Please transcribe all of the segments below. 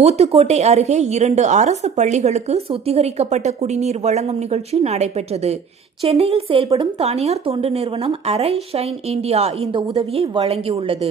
ஊத்துக்கோட்டை அருகே இரண்டு அரசு பள்ளிகளுக்கு சுத்திகரிக்கப்பட்ட குடிநீர் வழங்கும் நிகழ்ச்சி நடைபெற்றது. சென்னையில் செயல்படும் தனியார் தொண்டு நிறுவனம் அரை ஷைன் இந்தியா இந்த உதவியை வழங்கியுள்ளது.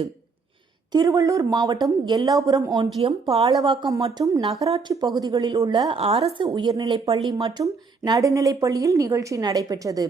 திருவள்ளூர் மாவட்டம் எல்லாபுரம் ஒன்றியம் பாலவாக்கம் மற்றும் நகராட்சி பகுதிகளில் உள்ள அரசு உயர்நிலைப் பள்ளி மற்றும் நடுநிலைப் பள்ளியில் நிகழ்ச்சி நடைபெற்றது.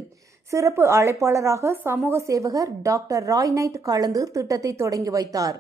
சிறப்பு அழைப்பாளராக சமூக சேவகர் டாக்டர் ராய் நைட் கலந்து திட்டத்தை தொடங்கி வைத்தார்.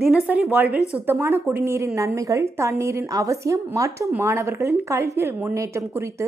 தினசரி வாழ்வில் சுத்தமான குடிநீரின் நன்மைகள் தண்ணீரின் அவசியம் மற்றும் மாணவர்களின் கல்வியல் முன்னேற்றம் குறித்து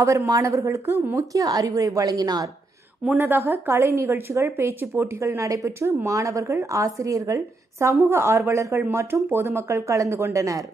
அவர் மாணவர்களுக்கு முக்கிய அறிவுரை வழங்கினார். முன்னதாக கலை நிகழ்ச்சிகள் பேச்சு போட்டிகள் நடைபெற்று மாணவர்கள் ஆசிரியர்கள் சமூக ஆர்வலர்கள் மற்றும் பொதுமக்கள் கலந்து கொண்டனர்.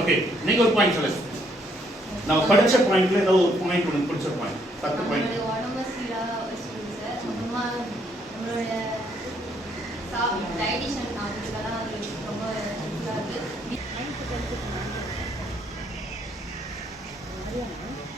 ஓகே நீங்க ஒரு பாயிண்ட் சொல்லுங்க. நான் படிச்ச பாயிண்ட்ல ஏதோ ஒரு பாயிண்ட் உங்களுக்கு பிடிச்ச பாயிண்ட் பத்து பாயிண்ட் நம்மளுடைய உடம்ப சீராக வச்சுக்கணும் சார் அப்புறமா நம்மளுடைய டைஜஷன் அதுக்கெல்லாம் அது ரொம்ப ஹெல்ப்ஃபுல்லாக இருக்குது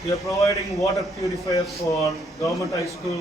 We are providing water purifiers for government high school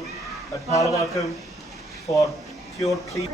at Palavakam for pure clean.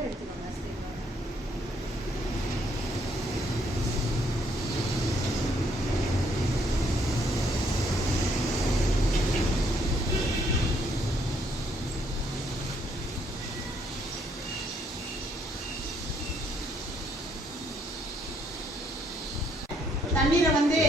தண்ணீரை வந்து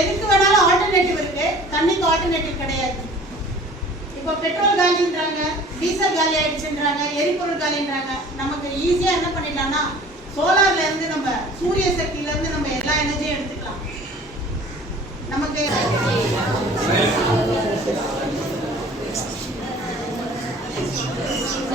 எதுக்கு வேணாலும் ஆல்டர்னேட்டிவ் இருக்கு. தண்ணிக்கு ஆல்டர்னேட்டிவ் கிடையாது. இப்போ பெட்ரோல் காலின்றாங்க டீசல் காலி ஆயிடுச்சுன்றாங்க எரிபொருள் காலின்றாங்க. நமக்கு ஈஸியாக என்ன பண்ணிடலாம்னா சோலார்ல இருந்து நம்ம சூரிய சக்தியில இருந்து நம்ம எல்லா எனர்ஜியும் எடுத்துக்கலாம். நமக்கு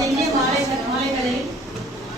இந்திய மாலை மாலைகளில்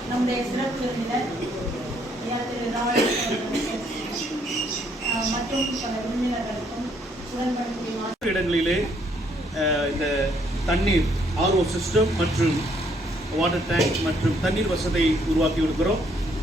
நம்முடைய சிறப்பு விருந்தினர் திரு ராவணன் இடங்களிலே இந்த தண்ணீர் ஆர்ஓ சிஸ்டம் மற்றும் வாட்டர் டேங்க் மற்றும் தண்ணீர் வசதியை உருவாக்கி இருக்கிறோம்.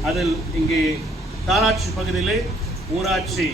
அதில் இங்கே தாராட்சி பகுதியிலே ஊராட்சி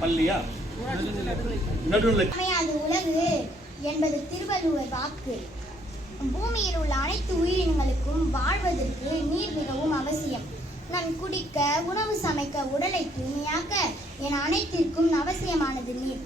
பள்ளியா? நடுநிலை. அமையாது உலகு என்பது திருவள்ளுவர் வாக்கு. பூமியில் உள்ள அனைத்து உயிரினங்களுக்கும் வாழ்வதற்கு நீர் மிகவும் அவசியம். நான் குடிக்க உணவு சமைக்க உடலை தூய்மையாக்க அனைத்திற்கும் அவசியமானது நீர்.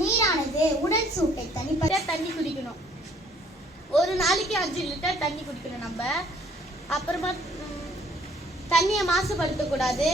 நீரானது உடல் சூட்டை தனிப்பட்ட தண்ணி குடிக்கணும். ஒரு நாளைக்கு அஞ்சு லிட்டர் தண்ணி குடிக்கணும் நம்ம. அப்புறமா தண்ணியை மாசுபடுத்தக்கூடாது.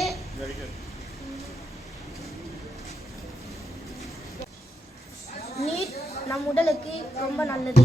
நீர் நம் உடலுக்கு ரொம்ப நல்லது.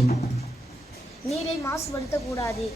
நீரை மாசுபடுத்தக்கூடாது.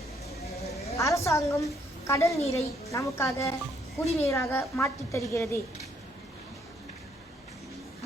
அரசாங்கம் கடல் நீரை நமக்காக குடிநீராக மாற்றித் தருகிறது.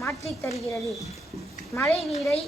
மாற்றித் தருகிறது. மழை நீரை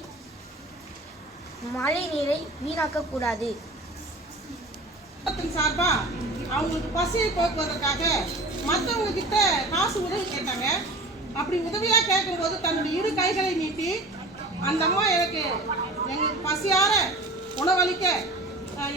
மழை நீரை வீணாக்கக்கூடாது சார்பா அவங்களுக்கு பசியை போக்குவதற்காக மற்றவங்க கிட்ட காசு உதவி கேட்டாங்க. அப்படி உதவியா கேட்கும்போது தன்னுடைய இரு கைகளை நீட்டி அந்த அம்மா எனக்கு எங்களுக்கு பசியார உணவளிக்க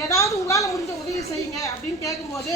ஏதாவது உங்களால் முடிஞ்ச உதவி செய்யுங்க அப்படின்னு கேட்கும்போது